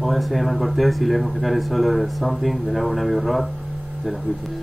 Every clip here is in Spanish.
Hola, soy Eman Cortés y le vamos a tocar el solo de Something del álbum Abbey Road de los Beatles.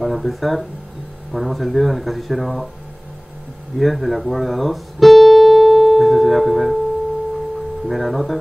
Para empezar, ponemos el dedo en el casillero 10 de la cuerda 2. Esa sería la primer, primera nota.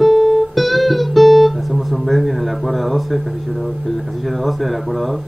Hacemos un bending en la cuerda 12, el casillero, el casillero 12 de la cuerda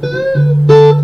2.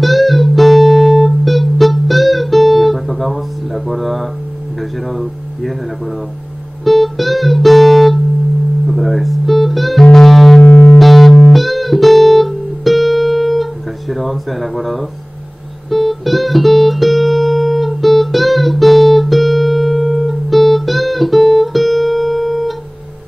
11 de la cuerda 2.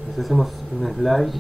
Después hacemos un slide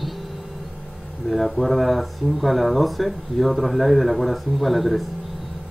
de la cuerda 5 a la 12 y otro slide de la cuerda 5 a la 3.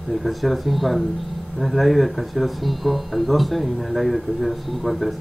Del casillero 5 al. Un slide del casillero 5 al 12 y un slide del casillero 5 al 3.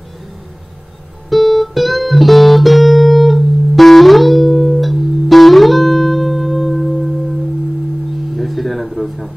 La introducción.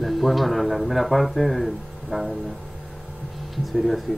Después, bueno, la primera parte la, la- sería así.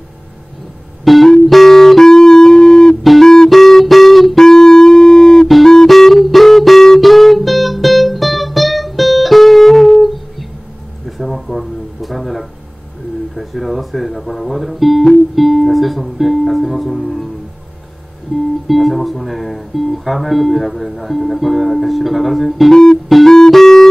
Hammer de la, de de cuerda del casillero 14.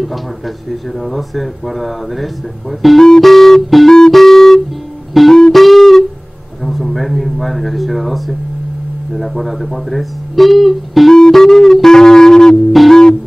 Tocamos el casillero 12, cuerda 3 después. Hacemos un bending va en el casillero 12 de la cuerda 3.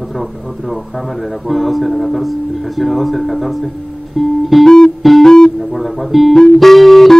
Otro, otro hammer de la cuerda 12 de la 14, el casillero 12 del 14, la cuerda 4.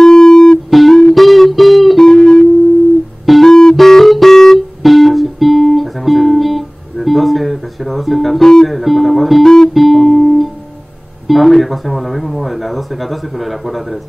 Hacemos lo mismo de la 12 al 14 pero de la cuerda 3.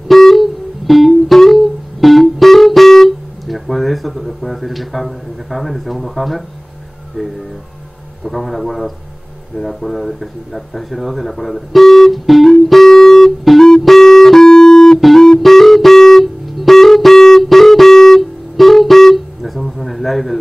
Y después de eso, después de hacer ese hammer, ese hammer el segundo hammer, eh, tocamos la cuerda 2 de la cuerda casillo- la casillero 2 de la cuerda 3. Le hacemos un slide de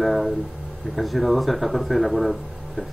del casillero 12 al 14 de la cuerda 3.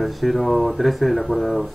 El casillero 13 de la cuerda 2.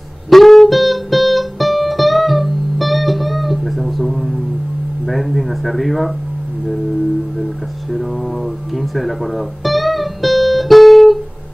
Le hacemos un bending hacia arriba del, casillero 15 de la cuerda 2.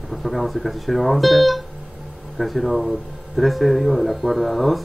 Después tocamos el casillero 11, el casillero 13 digo de la cuerda 2.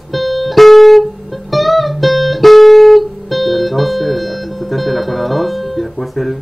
El 12 de la, el 13 de la cuerda 2 y después el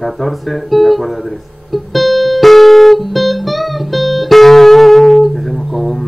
14 de la cuerda 3.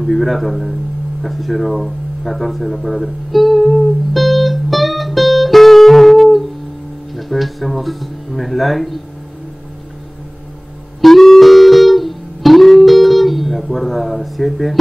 Vibrato en el casillero 14 de la cuerda 3. Después hacemos un slide de la cuerda 7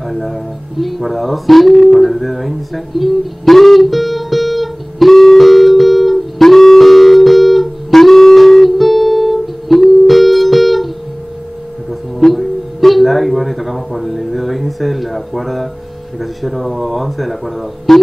a la cuerda 12 y con el dedo índice. Y tocamos con el dedo índice la cuerda, el casillero 11 de la cuerda 2.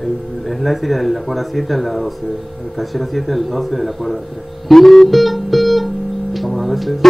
El slide sería de la cuerda 7 a la 12, el casillero 7 al 12 de la cuerda 3. Tocamos dos veces.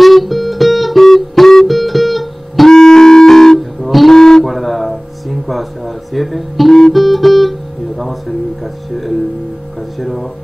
La cuerda 5 hacia 7 y tocamos el casillero, el casillero,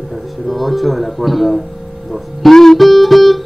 el casillero 8 de la cuerda 2.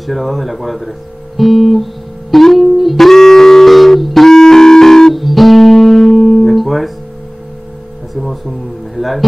Cuerda, el casillero 2 de la cuerda 3. Después hacemos un slide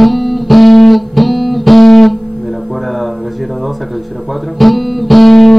de la cuerda del casillero 2 al casillero 4,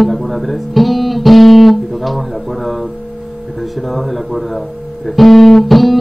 la cuerda 3, y tocamos la cuerda el casillero 2 de la cuerda 3.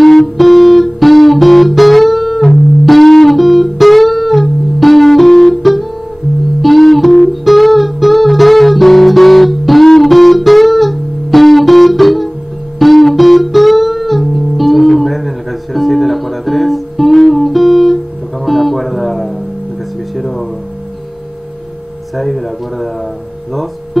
2.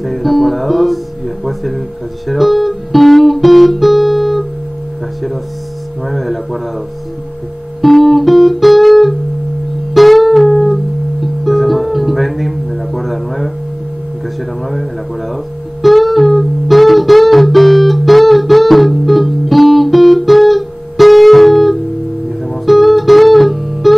6 de la cuerda 2 y después el casillero casillero 9 de la cuerda 2 hacemos un bending de la cuerda 9 un casillero 9 de la cuerda 2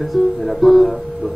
veces de la cuerda 2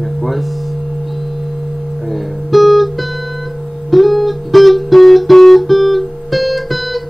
después eh,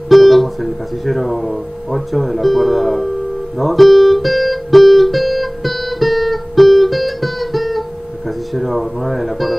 tocamos el casillero 8 de la cuerda 2 el casillero 9 de la cuerda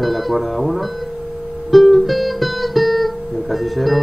8 de la cuerda 1 y el casillero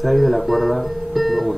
6 de la cuerda 1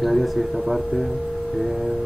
quedaría así esta parte eh,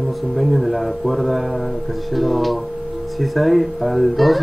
hacemos un bending de la cuerda casillero C6 al 12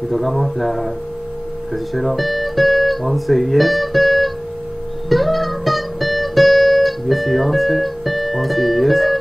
y tocamos la casillero 11 y 10 10 y 11 11 y 10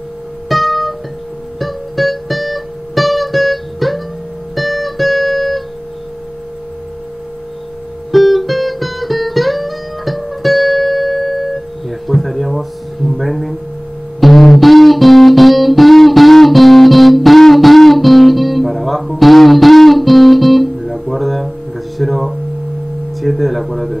7 de la cuerda 3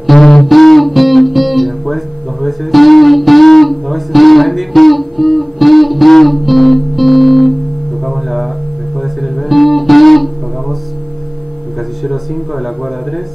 y después dos veces dos veces el bending tocamos la después de hacer el bending tocamos el casillero 5 de la cuerda 3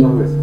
dos veces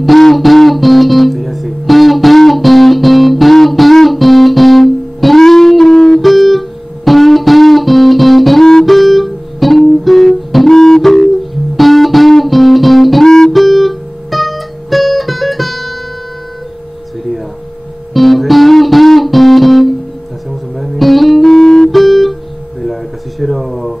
del casillero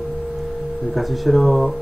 el casillero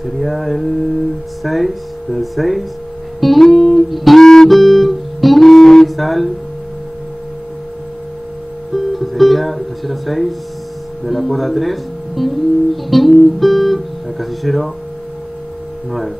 sería el 6 del 6 6 al sería el casillero 6 de la cuerda 3 al casillero 9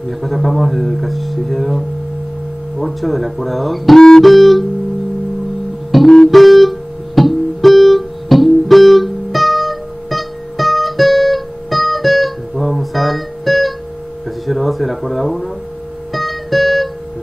y después tocamos el casillero 8 de la cuerda 2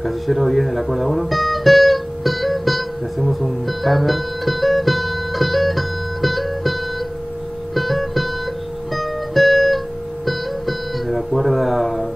casillero 10 de la cuerda 1 y hacemos un hammer de la cuerda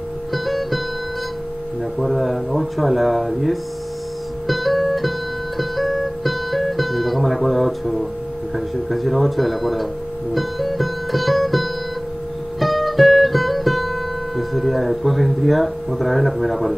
de la cuerda 8 a la 10 y tocamos la cuerda 8 el casillero, el casillero 8 de la cuerda 1 y eso sería después vendría otra vez la primera cuerda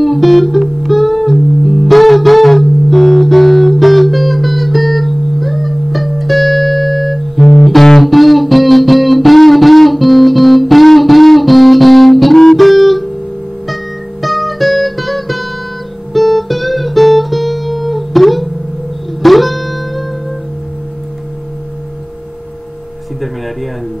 así terminaría el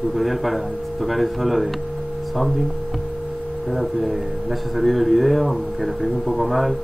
tutorial para tocar el solo de Something. Espero que le haya servido el video, aunque lo escribí un poco mal,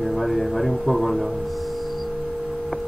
me mareé un poco con los...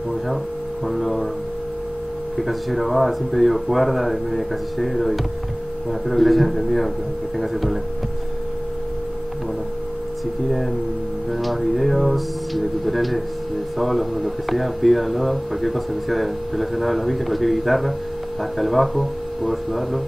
¿cómo se llama? Con los que casillero va, siempre digo cuerda en vez de casillero y bueno, espero que lo hayan entendido, que, que tenga ese problema. Si quieren ver más videos de tutoriales de solos o lo que sea, pídanlo. Cualquier cosa que sea relacionada a los beats, cualquier guitarra, hasta el bajo, puedo ayudarlo.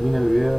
Miren el video.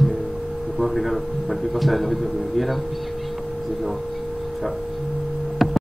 Eh, les puedo explicar cualquier cosa de los vídeos que quieran. Así que, chao.